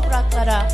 topraklara.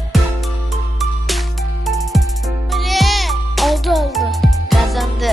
Oldu oldu. Kazandı.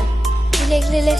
Güle güle.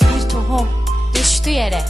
Bir tohum düştü yere.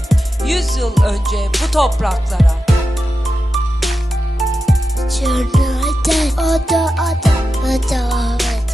Yüz yıl önce bu topraklara Çırnıda ada ada ada ada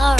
ada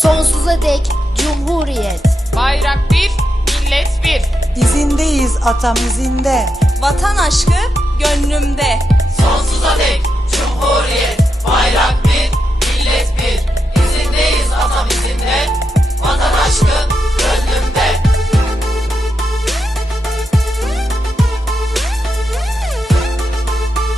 Sonsuza dek Cumhuriyet. Bayrak bir, millet bir. İzindeyiz atam izinde. Vatan aşkı gönlümde Sonsuza dek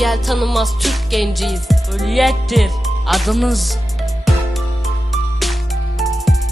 Engel tanımaz Türk genciyiz. Hürriyettir adımız.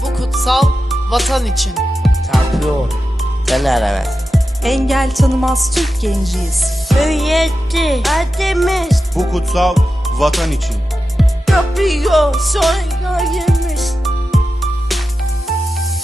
Bu kutsal vatan için. Şampiyon. Feneremez. Engel tanımaz Türk genciyiz. Hürriyettir. Ademiz. Bu kutsal vatan için. Yapıyor. Sonra girmiş.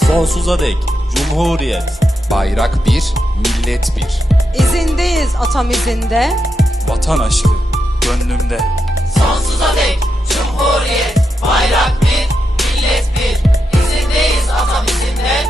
Sonsuza dek Cumhuriyet. Bayrak bir, millet bir. İzindeyiz atam izinde Vatan aşkı gönlümde. Sonsuza dek Cumhuriyet. Bayrak bir, millet bir. İzindeyiz atam izinde.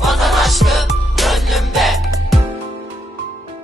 Vatan aşkı gönlümde.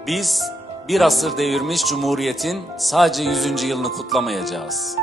Biz bir asır devirmiş Cumhuriyet'in sadece 100. yılını kutlamayacağız.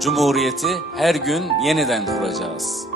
Cumhuriyeti her gün yeniden kuracağız.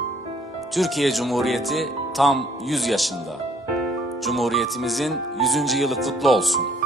Türkiye Cumhuriyeti tam 100 yaşında. Cumhuriyetimizin 100. yılı kutlu olsun.